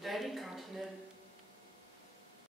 delikatny